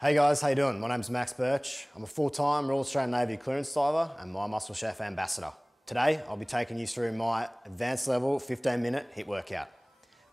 Hey guys, how you doing? My name's Max Burch. I'm a full-time Royal Australian Navy clearance diver and My Muscle Chef ambassador. Today, I'll be taking you through my advanced level 15 minute HIIT workout,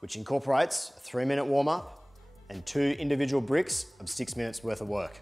which incorporates a three minute warm up and two individual bricks of six minutes worth of work.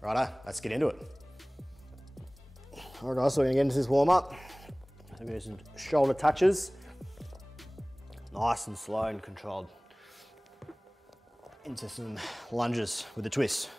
Righto, let's get into it. All right guys, so we're gonna get into this warm up. I'm gonna do some shoulder touches. Nice and slow and controlled into some lunges with a twist.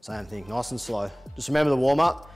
Same thing, nice and slow. Just remember the warm up.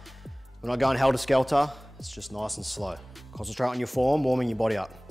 We're not going helter-skelter, it's just nice and slow. Concentrate on your form, warming your body up.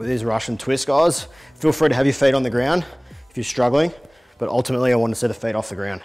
With these Russian twist guys, feel free to have your feet on the ground if you're struggling, but ultimately I want to see the feet off the ground.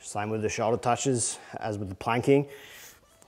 Same with the shoulder touches as with the planking.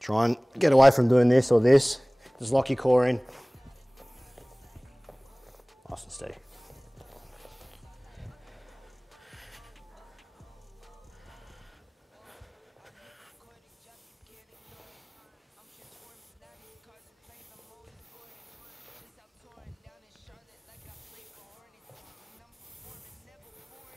Try and get away from doing this or this. Just lock your core in, And steady.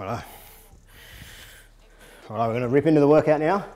Righto. All right, we're gonna rip into the workout now.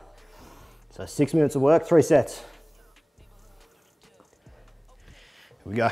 So six minutes of work, three sets. Here we go.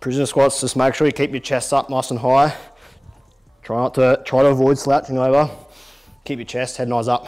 Prisoner squats, just make sure you keep your chest up nice and high. Try not to, try to avoid slouching over. Keep your chest, head and eyes up.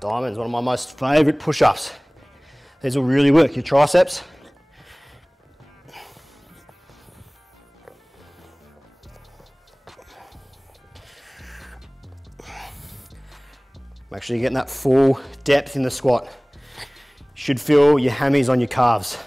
Diamonds, one of my most favorite push-ups. These will really work your triceps. Make sure you're getting that full depth in the squat. Should feel your hammies on your calves.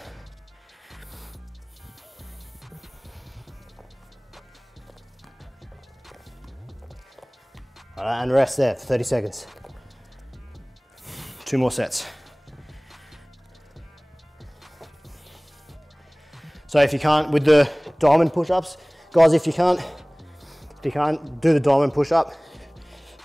All right, and rest there for 30 seconds. Two more sets. So if you can't, with the diamond push-ups, guys, if you can't, if you can't do the diamond push-up,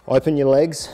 open your legs,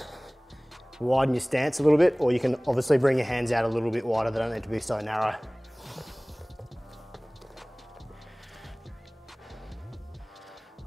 widen your stance a little bit, or you can obviously bring your hands out a little bit wider. They don't need to be so narrow.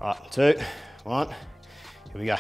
All right, two, one, here we go.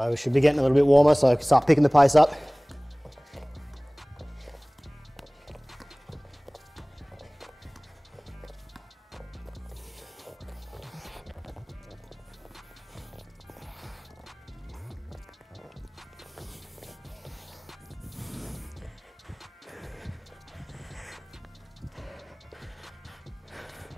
Uh, we should be getting a little bit warmer, so I can start picking the pace up.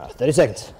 Right, 30 seconds.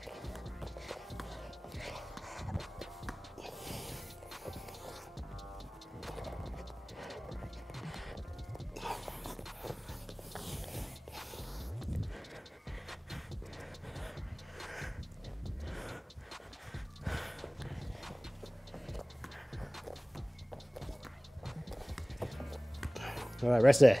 All right, rest there.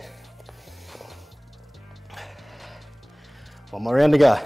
One more round to go.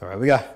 All right, we go.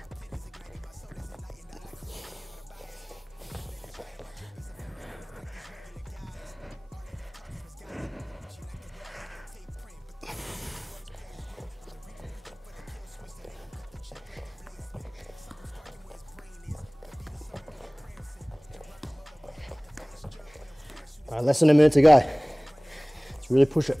All right, less than a minute to go. Let's really push it.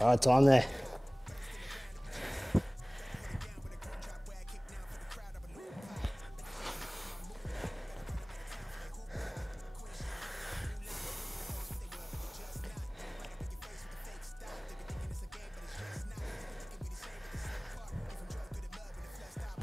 All right, time there.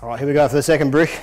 All right, here we go for the second brick.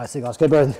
Right, see you guys, keep breathing.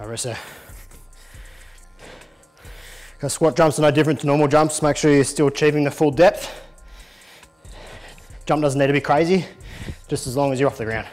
Right, rest squat jumps are no different to normal jumps. Make sure you're still achieving the full depth. Jump doesn't need to be crazy, just as long as you're off the ground.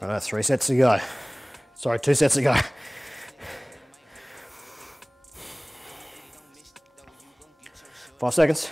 Right, three sets to go. Sorry, two sets to go. Five seconds.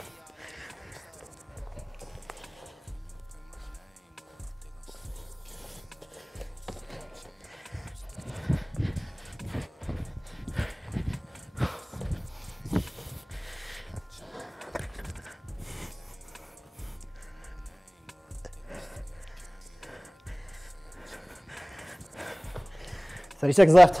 Thirty seconds left.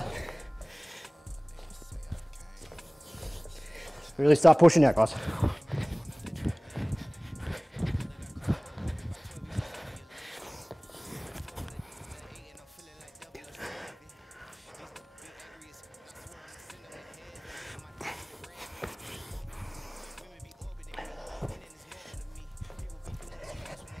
Really start pushing out, guys.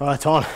Right, time.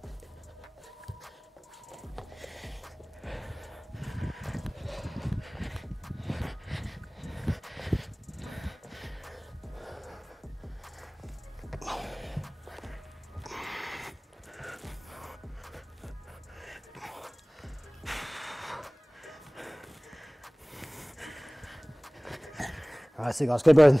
All right, see you guys, keep breathing.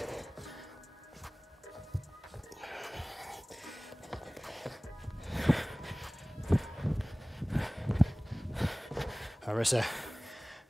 All right.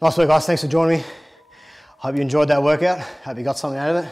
Nice work, guys. Thanks for joining me. Hope you enjoyed that workout. Hope you got something out of it,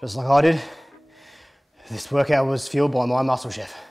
just like I did. This workout was fueled by my muscle chef.